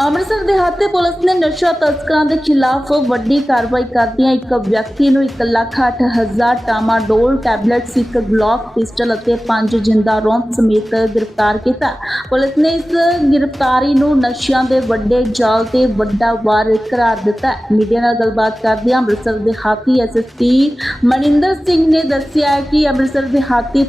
ਅੰਮ੍ਰਿਤਸਰ ਦੇ ਹੱਥੇ ਪੁਲਿਸ ਨੇ ਨਸ਼ਾ ਤਸਕਰਾਂ ਦੇ ਖਿਲਾਫ ਵੱਡੀ ਕਾਰਵਾਈ ਕਰਦਿਆਂ ਇੱਕ ਵਿਅਕਤੀ ਨੂੰ 1,08,000 ਟਾਮਾਡੋਲ ਟੈਬਲੇਟਸ ਇੱਕ ਗਲੌਕ ਪਿਸਟਲ ਅਤੇ ਪੰਜ ਜਿੰਦਾ ਰੌਂਦ ਸਮੇਤ ਗ੍ਰਿਫਤਾਰ ਕੀਤਾ। ਪੁਲਿਸ ਨੇ ਇਸ ਗ੍ਰਿਫਤਾਰੀ ਨੂੰ ਨਸ਼ਿਆਂ ਦੇ ਵੱਡੇ ਜਾਲ ਤੇ ਵੱਡਾ ਵਾਰ ਕਰਾਰ ਦਿੱਤਾ। ਮੀਡੀਆ ਨਾਲ ਗੱਲਬਾਤ ਕਰਦਿਆਂ ਅੰਮ੍ਰਿਤਸਰ ਦੇ ਹਾਤੀ ਐਸਐਸਪੀ ਮਨਿੰਦਰ ਸਿੰਘ ਨੇ ਦੱਸਿਆ ਹੈ ਕਿ ਅੰਮ੍ਰਿਤਸਰ ਦੇ ਹਾਤੀ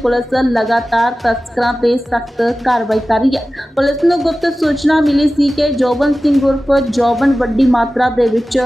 ਪੁਲਿਸ ਲਗਾਤਾਰ ਤਸਕਰਾਂ ਤੇ ਸਖਤ ਕਾਰਵਾਈ ਕਰ ਰਹੀ ਹੈ। ਪੁਲਿਸ ਨੂੰ ਗੁਪਤ ਸੂਚਨਾ ਮਿਲੀ ਸੀ ਕਿ ਜੋ ਜੋਬਨ ਸਿੰਘ ਉਰਫ ਜੋਬਨ ਵੱਡੀ ਮਾਤਰਾ ਦੇ ਵਿੱਚ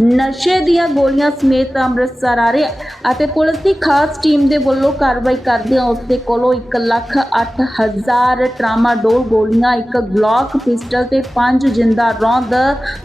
ਨਸ਼ੇ ਦੀਆਂ ਗੋਲੀਆਂ ਸਮੇਤ ਅੰਮ੍ਰਿਤਸਰ ਆ ਰਿਹਾ ਅਤੇ ਪੁਲਿਸ ਦੀ ਖਾਸ ਟੀਮ ਦੇ ਵੱਲੋਂ ਕਾਰਵਾਈ ਕਰਦਿਆਂ ਉਸ ਦੇ ਕੋਲੋਂ 1,08,000 ਟਰਾਮਾਡੋਲ ਗੋਲੀਆਂ ਇੱਕ ਗਲੌਕ ਪਿਸਟਲ ਤੇ ਪੰਜ ਜਿੰਦਾ ਰੌਂਦ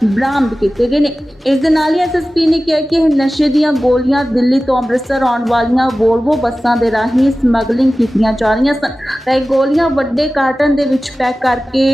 ਬਰਾਮਦ ਕੀਤੇ ਗਏ ਨੇ। ਇਸ ਦੇ ਨਾਲ ਹੀ ਐਸਐਸਪੀ ਨੇ ਕਿਹਾ ਕਿ ਇਹ ਨਸ਼ੇ ਦੀਆਂ ਗੋਲੀਆਂ ਦਿੱਲੀ ਤੋਂ ਅੰਮ੍ਰਿਤਸਰ ਆਉਣ ਵਾਲੀਆਂ ਵੋਲਵੋ ਬੱਸਾਂ ਦੇ ਰਾਹੀਂ ਸਮਗਲਿੰਗ ਕੀਤੀਆਂ ਜਾ ਰਹੀਆਂ ਸਨ। ਤਾਂ ਇਹ ਗੋਲੀਆਂ ਵੱਡੇ ਕਾਰਟਨ ਦੇ ਵਿੱਚ ਪੈਕ ਕਰਕੇ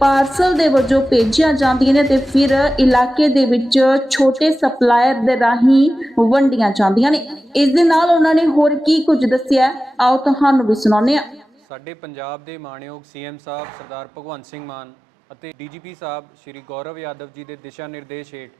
ਪਾਰਸਲ ਦੇ ਵਜੋਂ ਭੇਜੀਆਂ ਜਾਂਦੀਆਂ ਨੇ ਤੇ ਫਿਰ ਇਲਾਕੇ ਦੇ ਵਿੱਚ ਛੋਟੇ ਸਪਲਾਇਰ ਦੇ ਰਾਹੀਂ ਵੰਡੀਆਂ ਜਾਂਦੀਆਂ ਨੇ। ਇਸ ਦੇ ਨਾਲ ਉਹਨਾਂ ਨੇ ਹੋਰ ਕੀ ਕੁਝ ਦੱਸਿਆ? ਆਓ ਤੁਹਾਨੂੰ ਵੀ ਸੁਣਾਉਂਦੇ ਹਾਂ। ਸਾਡੇ ਪੰਜਾਬ ਦੇ ਮਾਣਯੋਗ ਸੀਐਮ ਸਾਹਿਬ ਸਰਦਾਰ ਭਗਵੰਤ ਸਿੰਘ ਮਾਨ ਅਤੇ ਡੀਜੀਪੀ ਸਾਹਿਬ ਸ਼੍ਰੀ ਗੌਰਵ ਯਾਦਵ ਜੀ ਦੇ ਦਿਸ਼ਾ ਨਿਰਦੇਸ਼ ਹੇਠ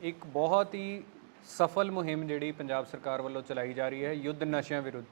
ਇੱਕ ਬਹੁਤ ਹੀ ਸਫਲ ਮੁਹਿੰਮ ਜਿਹੜੀ ਪੰਜਾਬ ਸਰਕਾਰ ਵੱਲੋਂ ਚਲਾਈ ਜਾ ਰਹੀ ਹੈ, ਯੁੱਧ ਨਸ਼ਿਆਂ ਵਿਰੁੱਧ।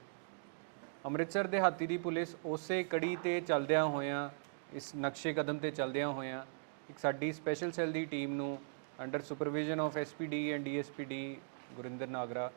ਅੰਮ੍ਰਿਤਸਰ ਦੇ ਹਾਤੀ ਦੀ ਪੁਲਿਸ ਉਸੇ ਕੜੀ ਤੇ ਚੱਲਦਿਆਂ ਹੋਇਆਂ, ਇਸ ਨਕਸ਼ੇ ਕਦਮ ਤੇ ਚੱਲਦਿਆਂ ਹੋਇਆਂ, ਇੱਕ ਸਾਡੀ ਸਪੈਸ਼ਲ ਸੈੱਲ ਦੀ ਟੀਮ ਨੂੰ under supervision of SPD and DSPD Gurinder Nagra,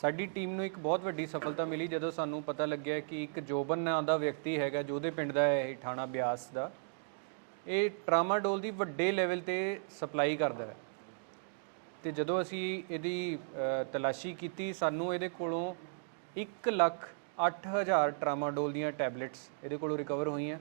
ਸਾਡੀ ਟੀਮ ਨੂੰ ਇੱਕ ਬਹੁਤ ਵੱਡੀ ਸਫਲਤਾ ਮਿਲੀ ਜਦੋਂ ਸਾਨੂੰ ਪਤਾ ਲੱਗਿਆ ਕਿ ਇੱਕ ਜੋਬਨ ਨਾਂ ਦਾ ਵਿਅਕਤੀ ਹੈਗਾ ਜਿਹਦੇ ਪਿੰਡ ਦਾ ਹੈ, ਇਹ ਥਾਣਾ ਬਿਆਸ ਦਾ। ਇਹ ਟਰਾਮਾਡੋਲ ਦੀ ਵੱਡੇ ਲੈਵਲ ਤੇ ਸਪਲਾਈ ਕਰਦਾ ਹੈ। ਤੇ ਜਦੋਂ ਅਸੀਂ ਇਹਦੀ ਤਲਾਸ਼ੀ ਕੀਤੀ, ਸਾਨੂੰ ਇਹਦੇ ਕੋਲੋਂ 1 ਲੱਖ 8000 ਟਰਾਮਾਡੋਲ ਦੀਆਂ ਟੈਬਲੇਟਸ ਇਹਦੇ ਕੋਲੋਂ ਰਿਕਵਰ ਹੋਈਆਂ।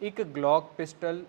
ਇੱਕ ਗਲੌਕ ਪਿਸਟਲ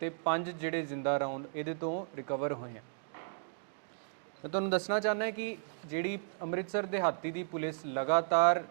ਤੇ ਪੰਜ ਜਿਹੜੇ ਜ਼ਿੰਦਾ ਰਾਉਂਡ ਇਹਦੇ ਤੋਂ ਰਿਕਵਰ ਹੋਏ ਆ ਮੈਂ ਤੁਹਾਨੂੰ ਦੱਸਣਾ ਚਾਹੁੰਦਾ ਕਿ ਜਿਹੜੀ ਅੰਮ੍ਰਿਤਸਰ ਦੇ ਹਾਤੀ ਦੀ ਪੁਲਿਸ ਲਗਾਤਾਰ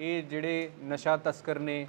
ਇਹ ਜਿਹੜੇ ਨਸ਼ਾ ਤਸਕਰ ਨੇ,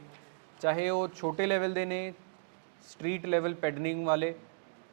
ਚਾਹੇ ਉਹ ਛੋਟੇ ਲੈਵਲ ਦੇ ਨੇ, ਸਟਰੀਟ ਲੈਵਲ ਪੈਡਨਿੰਗ ਵਾਲੇ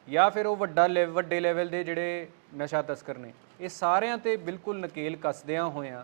ਜਾਂ ਫਿਰ ਉਹ ਵੱਡਾ ਲੈਵ ਵੱਡੇ ਲੈਵਲ ਦੇ ਜਿਹੜੇ ਨਸ਼ਾ ਤਸਕਰ ਨੇ, ਇਹ ਸਾਰਿਆਂ ਤੇ ਬਿਲਕੁਲ ਨਕੇਲ ਕੱਸਦਿਆਂ ਹੋਇਆਂ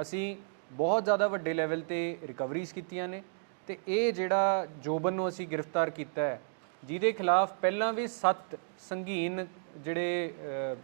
ਅਸੀਂ ਬਹੁਤ ਜ਼ਿਆਦਾ ਵੱਡੇ ਲੈਵਲ ਤੇ ਰਿਕਵਰੀਜ਼ ਕੀਤੀਆਂ ਨੇ ਤੇ ਇਹ ਜਿਹੜਾ ਜੋਬਨ ਨੂੰ ਅਸੀਂ ਗ੍ਰਿਫਤਾਰ ਕੀਤਾ ਹੈ ਜਿਹਦੇ ਖਿਲਾਫ ਪਹਿਲਾਂ ਵੀ 7 ਸੰਗੀਨ ਜਿਹੜੇ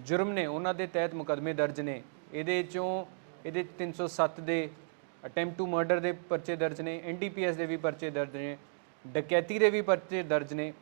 ਜੁਰਮ ਨੇ ਉਹਨਾਂ ਦੇ ਤਹਿਤ ਮੁਕੱਦਮੇ ਦਰਜ ਨੇ। ਇਹਦੇ ਚੋਂ ਇਹਦੇ 307 ਦੇ ਅਟੈਂਪਟ ਟੂ ਮਰਡਰ ਦੇ ਪਰਚੇ ਦਰਜ ਨੇ ਐਨਡੀਪੀਐਸ ਦੇ ਵੀ ਪਰਚੇ ਦਰਜ ਨੇ ਡਕੈਤੀ ਦੇ ਵੀ ਪਰਚੇ ਦਰਜ ਨੇ।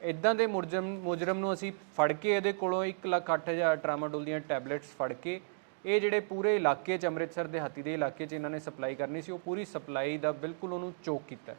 ਇਦਾਂ ਦੇ ਮੁਜਰਮ ਮੁਜਰਮ ਨੂੰ ਅਸੀਂ ਫੜ ਕੇ ਇਹਦੇ ਕੋਲੋਂ 1,08,000 ਟਰਾਮਾਡੋਲ ਦੀਆਂ ਟੈਬਲੇਟਸ ਫੜ ਕੇ ਇਹ ਜਿਹੜੇ ਪੂਰੇ ਇਲਾਕੇ 'ਚ, ਅੰਮ੍ਰਿਤਸਰ ਦੇ ਹਾਤੀ ਦੇ ਇਲਾਕੇ 'ਚ ਇਹਨਾਂ ਨੇ ਸਪਲਾਈ ਕਰਨੀ ਸੀ, ਉਹ ਪੂਰੀ ਸਪਲਾਈ ਦਾ ਬਿਲਕੁਲ ਉਹਨੂੰ ਚੋਕ ਕੀਤਾ।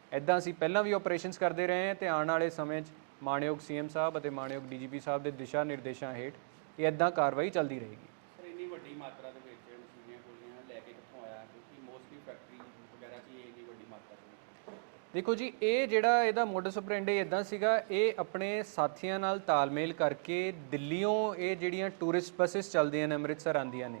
ਇਦਾਂ ਅਸੀਂ ਪਹਿਲਾਂ ਵੀ ਆਪਰੇਸ਼ਨਸ ਕਰਦੇ ਰਹੇ ਹਾਂ ਤੇ ਆਉਣ ਵਾਲੇ ਸਮੇਂ 'ਚ ਮਾਣਯੋਗ ਸੀਐਮ ਸਾਹਿਬ ਅਤੇ ਮਾਣਯੋਗ ਡੀਜੀਪੀ ਸਾਹਿਬ ਦੇ ਦਿਸ਼ਾ ਨਿਰਦੇਸ਼ਾਂ ਹੇਠ ਇਹ ਇਦਾਂ ਕਾਰਵਾਈ ਚੱਲਦੀ ਰਹੇਗੀ ਸਰ ਇੰਨੀ ਵੱਡੀ ਮਾਤਰਾ ਦੇ ਵਿੱਚ ਨਸ਼ੀਲੀਆਂ ਗੋਲੀਆਂ ਲੈ ਕੇ ਕਿੱਥੋਂ ਆਇਆ ਕਿਉਂਕਿ ਮੋਸਟਲੀ ਫੈਕਟਰੀ ਵਗੈਰਾ 'ਚ ਹੀ ਇੰਨੀ ਵੱਡੀ ਮਾਤਰਾ ਦੇ ਵਿੱਚ ਦੇਖੋ ਜੀ, ਇਹ ਜਿਹੜਾ ਇਹਦਾ ਮੋਡਸ ਆਪਰੈਂਡੀ ਇਦਾਂ ਸੀਗਾ, ਇਹ ਆਪਣੇ ਸਾਥੀਆਂ ਨਾਲ ਤਾਲਮੇਲ ਕਰਕੇ ਦਿੱਲੀੋਂ ਇਹ ਜਿਹੜੀਆਂ ਟੂਰਿਸਟ ਬੱਸਸ ਚੱਲਦੀਆਂ ਨੇ, ਅੰਮ੍ਰਿਤਸਰ ਆਉਂਦੀਆਂ ਨੇ,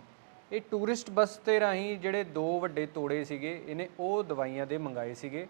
ਇਹ ਟੂਰਿਸਟ ਬੱਸ ਤੇ ਰਾਹੀਂ ਜਿਹੜੇ ਦੋ ਵੱਡੇ ਤੋੜੇ ਸੀਗੇ, ਇਹਨੇ ਉਹ ਦਵਾਈਆਂ ਦੇ ਮੰਗਾਏ ਸੀਗੇ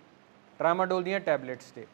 ਟਰਾਮਾਡੋਲ ਦੀਆਂ ਟੈਬਲੇਟਸ ਤੇ।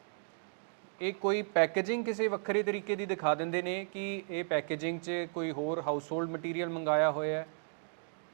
ਇਹ ਕੋਈ ਪੈਕੇਜਿੰਗ ਕਿਸੇ ਵੱਖਰੇ ਤਰੀਕੇ ਦੀ ਦਿਖਾ ਦਿੰਦੇ ਨੇ ਕਿ ਇਹ ਪੈਕੇਜਿੰਗ 'ਚ ਕੋਈ ਹੋਰ ਹਾਊਸਹੋਲਡ ਮਟੀਰੀਅਲ ਮੰਗਾਇਆ ਹੋਇਆ ਹੈ?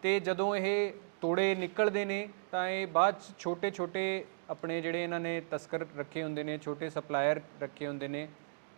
ਤੇ ਜਦੋਂ ਇਹ ਤੋੜੇ ਨਿਕਲਦੇ ਨੇ, ਤਾਂ ਇਹ ਬਾਅਦ ਚ ਛੋਟੇ ਛੋਟੇ ਆਪਣੇ ਜਿਹੜੇ ਇਹਨਾਂ ਨੇ ਤਸਕਰ ਰੱਖੇ ਹੁੰਦੇ ਨੇ, ਛੋਟੇ ਸਪਲਾਇਰ ਰੱਖੇ ਹੁੰਦੇ ਨੇ,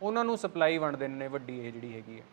ਉਹਨਾਂ ਨੂੰ ਸਪਲਾਈ ਵੰਡਦੇ ਨੇ ਵੱਡੀ ਇਹ ਜਿਹੜੀ ਹੈਗੀ ਹੈ।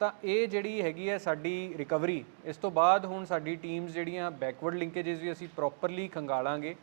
ਤਾਂ ਇਹ ਜਿਹੜੀ ਹੈਗੀ ਹੈ ਸਾਡੀ ਰਿਕਵਰੀ ਇਸ ਤੋਂ ਬਾਅਦ ਹੁਣ ਸਾਡੀ ਟੀਮਸ ਜਿਹੜੀਆਂ ਬੈਕਵਰਡ ਲਿੰਕੇजेस ਵੀ ਅਸੀਂ ਪ੍ਰੋਪਰਲੀ ਖੰਗਾਲਾਂਗੇ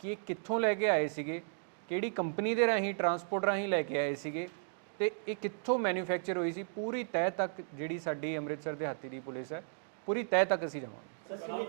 ਕਿ ਇਹ ਕਿੱਥੋਂ ਲੈ ਕੇ ਆਏ ਸੀਗੇ, ਕਿਹੜੀ ਕੰਪਨੀ ਦੇ ਰਾਹੀਂ ਟਰਾਂਸਪੋਰਟ ਰਾਹੀਂ ਲੈ ਕੇ ਆਏ ਸੀਗੇ, ਤੇ ਇਹ ਕਿੱਥੋਂ ਮੈਨੂਫੈਕਚਰ ਹੋਈ ਸੀ, ਪੂਰੀ ਤਹਿ ਤੱਕ ਜਿਹੜੀ ਸਾਡੀ ਅੰਮ੍ਰਿਤਸਰ ਦੇ ਹਾਤੀ ਦੀ ਪੁਲਿਸ ਹੈ। ਪੂਰੀ ਤਹਿ ਤੱਕ ਅਸੀਂ ਜਾਵਾਂਗੇ।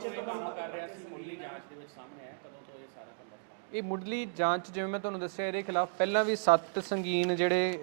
ਇਹ ਕੰਮ ਕਰ ਰਿਹਾ ਸੀ ਮੁੱਢਲੀ ਜਾਂਚ ਦੇ ਵਿੱਚ ਸਾਹਮਣੇ ਆਇਆ ਕਦੋਂ ਤੋਂ ਇਹ ਸਾਰਾ ਕੰਮ ਸਾਹਮਣੇ ਇਹ ਮੁੱਢਲੀ ਜਾਂਚ ਜਿਵੇਂ ਮੈਂ ਤੁਹਾਨੂੰ ਦੱਸਿਆ ਇਹਦੇ ਖਿਲਾਫ ਪਹਿਲਾਂ ਵੀ 7 ਸੰਗੀਨ ਜਿਹੜੇ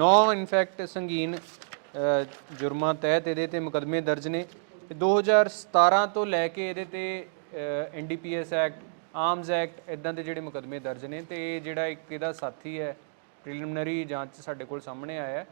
9 ਇਨਫੈਕਟ ਸੰਗੀਨ ਜੁਰਮਾਂ ਤਹਿਤ ਇਹਦੇ ਤੇ ਮੁਕਦਮੇ ਦਰਜ ਨੇ। ਤੇ 2017 ਤੋਂ ਲੈ ਕੇ ਇਹਦੇ ਤੇ ਐਨਡੀਪੀਐਸ ਐਕਟ ਆਰਮਸ ਐਕਟ ਇਦਾਂ ਦੇ ਜਿਹੜੇ ਮੁਕਦਮੇ ਦਰਜ ਨੇ ਤੇ ਇਹ ਜਿਹੜਾ ਇੱਕ ਇਹਦਾ ਸਾਥੀ ਹੈ ਪ੍ਰੀਲਿਮਿਨਰੀ ਜਾਂਚ ਸਾਡੇ ਕੋਲ ਸਾਹਮਣੇ ਆਇਆ ਹੈ।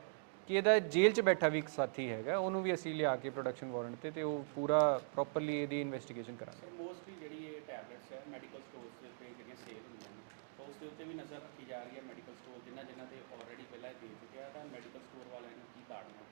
ਕਿ ਇਹਦਾ ਜੇਲ੍ਹ 'ਚ ਬੈਠਾ ਵੀ ਇੱਕ ਸਾਥੀ ਹੈਗਾ ਉਹਨੂੰ ਵੀ ਅਸੀਂ ਲਿਆ ਕੇ ਪ੍ਰੋਡਕਸ਼ਨ ਵਾਰੰਟ ਤੇ ਤੇ ਉਹ ਪੂਰਾ ਪ੍ਰੋਪਰਲੀ ਇਹਦੀ ਇਨਵੈਸਟੀਗੇਸ਼ਨ ਕਰਾਂਗੇ। ਮੋਸਟਲੀ ਜਿਹੜੀ ਇਹ ਟੈਬਲੇਟਸ ਹੈ ਮੈਡੀਕਲ ਸਟੋਰਸ ਦੇ ਉੱਤੇ ਜਿਹੜੀਆਂ ਸੇਲ ਹੁੰਦੀਆਂ ਨੇ ਤਾਂ ਉੱਤੇ ਵੀ ਨਜ਼ਰ ਰੱਖੀ ਜਾ ਰਹੀ ਹੈ ਮੈਡੀਕਲ ਸਟੋਰ ਜਿਨ੍ਹਾਂ ਜਿਨ੍ਹਾਂ ਦੇ ਆਲਰੇਡੀ ਪਹਿਲਾਂ ਦੇ ਚੁੱਕਿਆ ਤਾਂ ਮੈਡੀਕਲ ਸਟੋਰ ਵਾਲਿਆਂ ਨੂੰ ਕੀ ਕਾੜਨਾ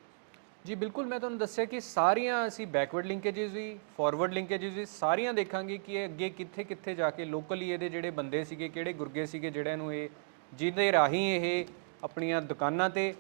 ਜੀ ਬਿਲਕੁਲ ਮੈਂ ਤੁਹਾਨੂੰ ਦੱਸਿਆ ਕਿ ਸਾਰੀਆਂ ਅਸੀਂ ਬੈਕਵਰਡ ਲਿੰਕੇजेस ਵੀ ਫਾਰਵਰਡ ਲਿੰਕੇजेस ਵੀ ਸਾਰੀਆਂ ਦੇਖਾਂਗੇ ਕਿ ਇਹ ਅੱਗੇ ਕਿੱਥੇ ਕਿੱਥੇ ਜਾ ਕੇ ਲੋਕਲੀ ਇਹਦੇ ਜਿਹੜੇ ਬੰਦੇ ਸੀਗੇ ਕਿਹੜੇ ਗੁਰਗੇ ਸੀਗੇ ਜਿਹੜਿਆਂ ਨੂੰ ਇਹ ਜਿਹਦੇ ਰਾਹੀਂ ਇਹ ਆਪਣੀਆਂ ਦੁਕਾਨਾਂ ਤੇ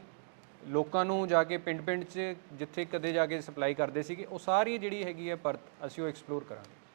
ਲੋਕਾਂ ਨੂੰ ਜਾ ਕੇ ਪਿੰਡ-ਪਿੰਡ 'ਚ ਜਿੱਥੇ ਕਦੇ ਜਾ ਕੇ ਸਪਲਾਈ ਕਰਦੇ ਸੀਗੇ, ਉਹ ਸਾਰੀ ਜਿਹੜੀ ਹੈਗੀ ਹੈ ਪਰਤ ਅਸੀਂ ਉਹ ਐਕਸਪਲੋਰ ਕਰਾਂਗੇ।